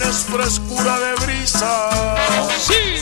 tienes frescura de brisa. Sí.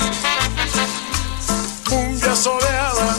Cumbia soleada,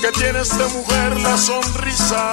que tienes de mujer la sonrisa.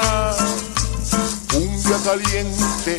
Cumbia caliente,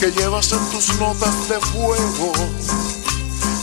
que llevas en tus notas de fuego.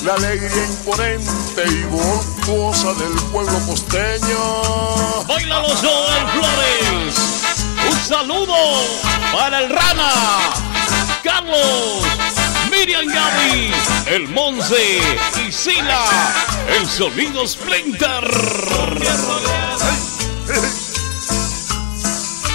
La alegría imponente y voluptuosa del pueblo costeño. Baila los Joel Flores. Un saludo para el Rana, Carlos, Miriam Gaby, el Monse y Sila, el sonido Splinter.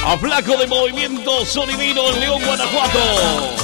A flaco de movimiento sonidino en León, Guanajuato.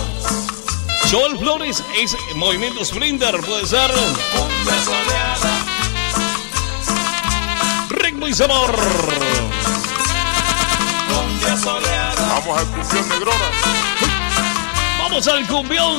Joel Flores es movimiento Splinter, puede ser. Ritmo y sabor. Vamos al cumbión negrona. Vamos al cumbión.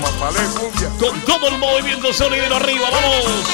Mapalé cumbia. Con todo el movimiento sonidero arriba, vamos.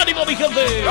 ¡Ánimo, mi gente!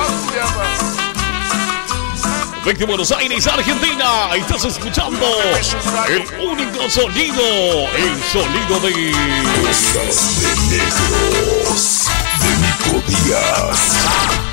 Buenos Aires, Argentina, estás escuchando el único sonido, el sonido de... Cosas de negros de Díaz.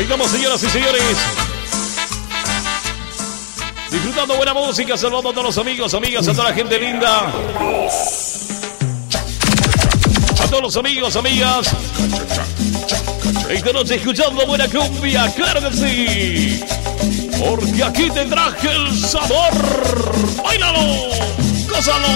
Ahí vamos, señoras y señores. Disfrutando buena música, saludando a todos los amigos, amigas, a toda la gente linda. A todos los amigos, amigas. Esta noche escuchando buena cumbia, claro que sí. Porque aquí te traje el sabor. ¡Báilalo! ¡Gózalo!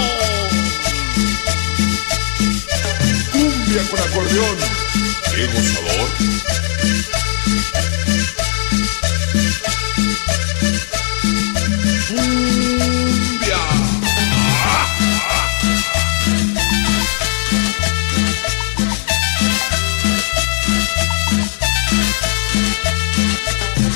Cumbia con acordeón. ¡Qué gozador!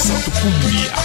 Santo Cumbia.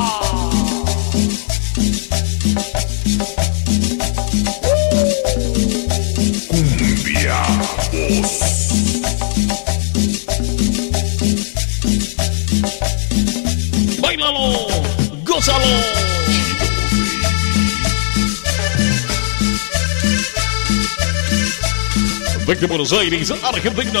Desde Buenos Aires, Argentina.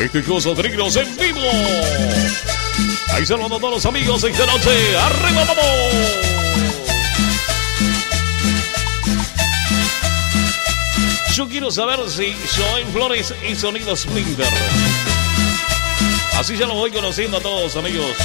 Este cosa Trignos en vivo. Ahí saludando a todos los amigos esta noche. ¡Arriba, vamos! Yo quiero saber si Joel Flores y Sonido Splinter. Así ya los voy conociendo a todos, amigos.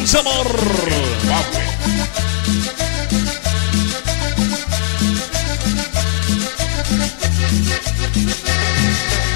Y sabor.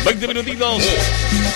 20 minutitos.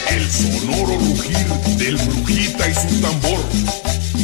El sonoro rugir del brujita y su tambor.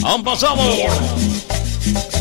Han pasado.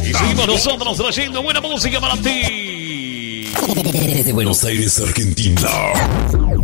Y seguimos nosotros trayendo buena música para ti. Desde Buenos Aires, Argentina.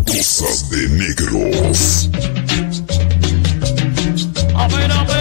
Cosas de negros. A ver, a ver,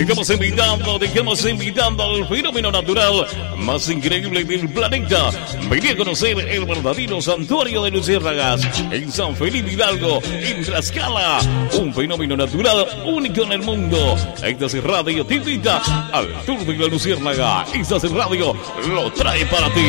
Estamos invitando, dejamos invitando al fenómeno natural más increíble del planeta. Vení a conocer el verdadero santuario de Luciérnagas en San Felipe Hidalgo, en Tlaxcala. Un fenómeno natural único en el mundo. Esta es Radio te invita al Tour de la Luciérnaga. Esta es Radio lo trae para ti.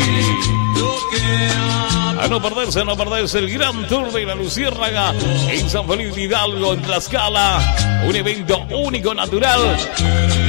A no perderse, a no perderse el gran tour de la Luciérnaga en San Felipe Hidalgo, en Tlaxcala. Un evento único, natural,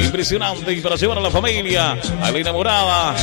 Impresionante y para llevar a la familia, a la enamorada.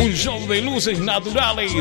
Un show de luces naturales.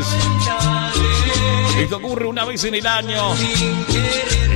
Esto ocurre una vez en el año.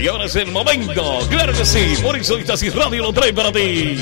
Y ahora es el momento. Claro que sí. Por eso Estasis Radio lo trae para ti.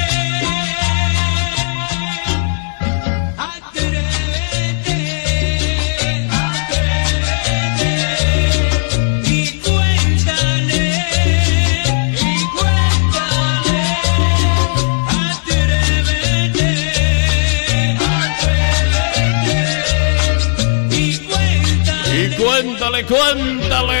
Cuéntale.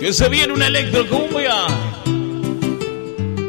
Que se viene una electrocumbia.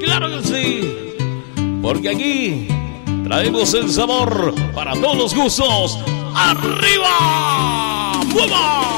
Claro que sí. Porque aquí traemos el sabor para todos los gustos. ¡Arriba! ¡Mueva!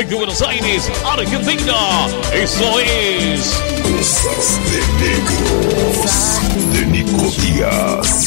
Desde Buenos Aires, Argentina, eso es. Cosas de negros. De Nico Díaz.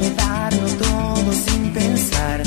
de darlo todo sin pensar.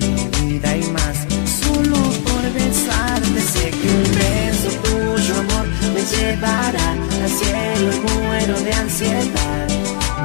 Mi vida y más solo por besarte sé que un beso tuyo amor me llevará al cielo muero de ansiedad.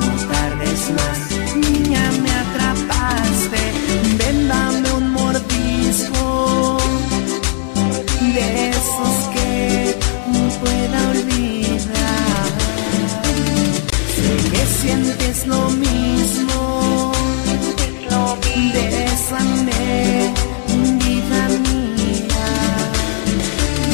No tardes más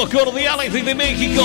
Saludos cordiales desde México.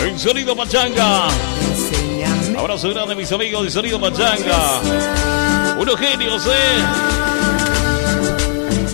El sonido pachanga. Abrazo grande mis amigos de Sonido Pachanga. Unos genios, ¿eh?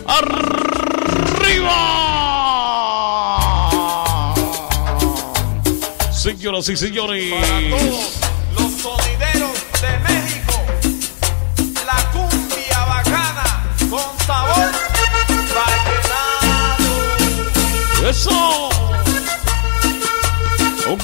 ¡Arriba! Señoras y señores. los sonideros de México. La cumbia bacana con sabor. ¡Eso!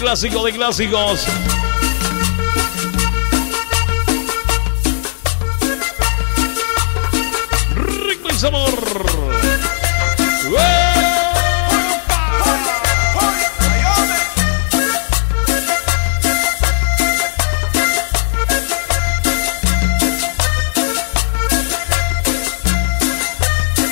Clásico de clásicos. Rico y sabor.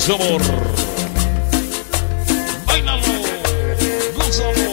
Sabor. Bailalo, gózalo,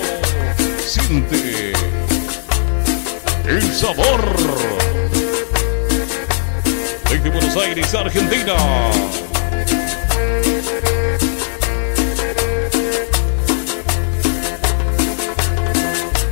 siente el sabor. Desde Buenos Aires, Argentina.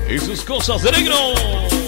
Y sus cosas de negros.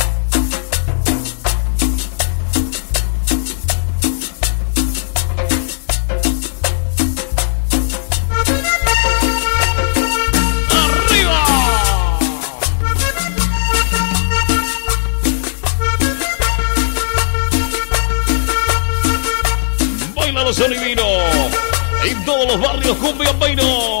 Los barrios cumbiambeños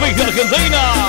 desde Argentina.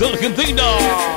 Argentina.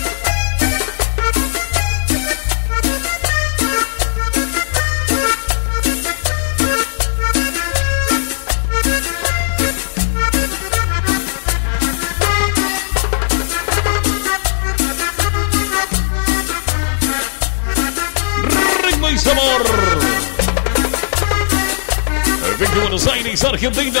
Argentina.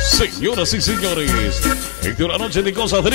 Señoras y señores, es la noche de cosas. De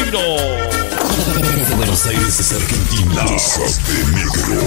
Buenos Aires es Argentina. Cosas de negro.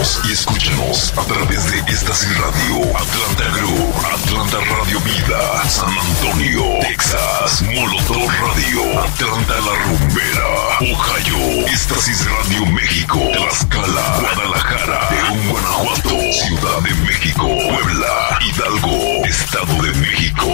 Y escúchanos a través de Estación Radio, Atlanta Group, Atlanta Radio Vida, San Antonio, Texas, Molotov Radio, Atlanta La Rumbera, Ohio, Estasis Radio México, Tlaxcala, Guadalajara, León, Guanajuato, Ciudad de México, Puebla, Hidalgo, Estado de México.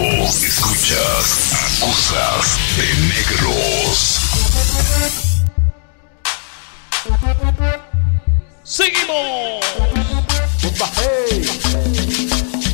Escuchas a Cosas de Negros. Seguimos.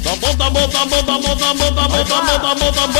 Tambo, tambo, tambo, tambo, tambo, tambo, tambo, tambo, tambo.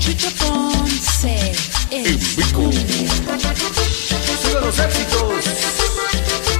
Chucho Ponce. En Vico. Sigo los éxitos.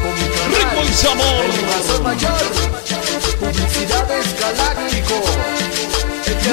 Con mi canal. y sabor. Mayor. Publicidades galáctico. El que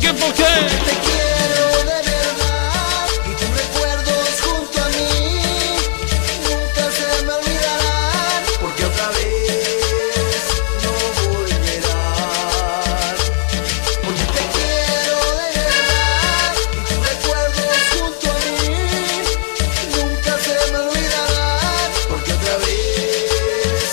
porque, porque.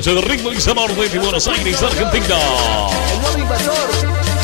Noche de ritmo y sabor desde Buenos Aires, Argentina. El nuevo invasor,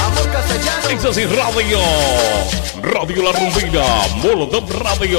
Amor Castellanos, Éxtasis Radio. Radio La Rumbina. Molotov Radio.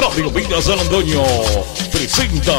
Radio Vida San Antonio. Presentan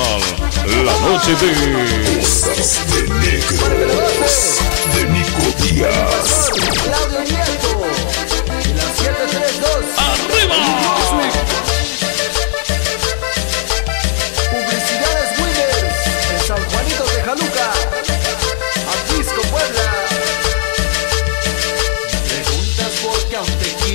la noche de Cosas de Negros. De Nico Díaz.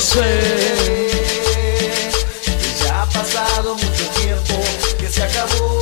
Sé. Ya ha pasado mucho tiempo que se acabó.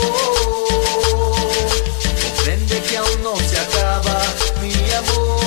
Comprende que aún no se acaba mi amor.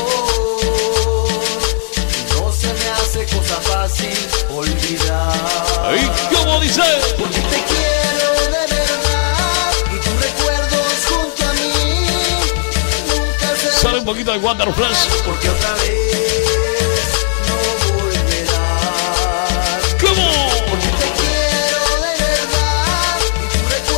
No se me hace cosa fácil olvidar. ¿Y cómo dice? Porque te quiero de verdad y tus recuerdos junto a mí nunca se Sale un poquito de Water Flash. porque otra vez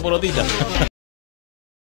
Polotita, polotita.